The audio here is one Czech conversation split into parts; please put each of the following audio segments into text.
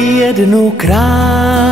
Jednu krásnou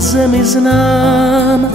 zemi znám,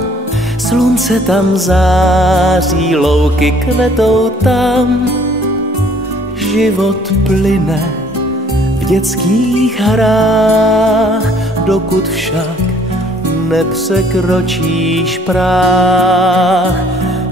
slunce tam září, louky kvetou tam, život plyne v dětských hrách, dokud však nepřekročíš práh.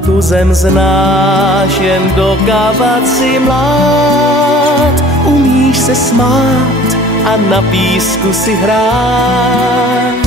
Tu zem znáš jen dokávat si mlád, umíš se smát a na písku si hrát.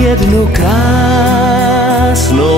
Jednu krásnou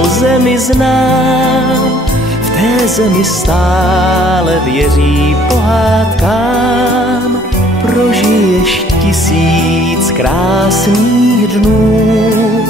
zemi znám, v té zemi stále věří pohádkám. Prožiješ tisíc krásných dnů,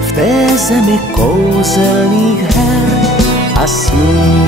v té zemi kouzelných her a snů.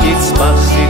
Písku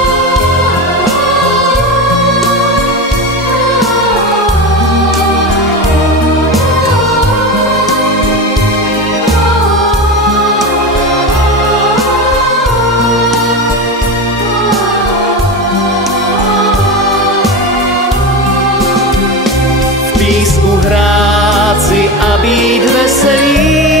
být veselý.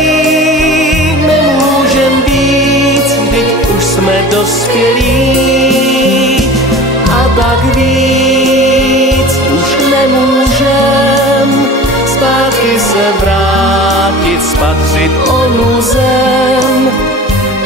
Nemůžem být, vždyť už jsme dospělí. A tak víc už nemůžem zpátky se vrátit, spatřit onu zem.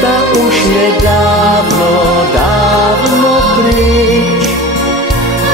Ta už je dávno, dávno pryč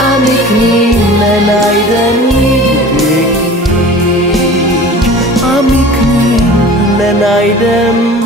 a my k ní nenajdeme my k ní nenajdem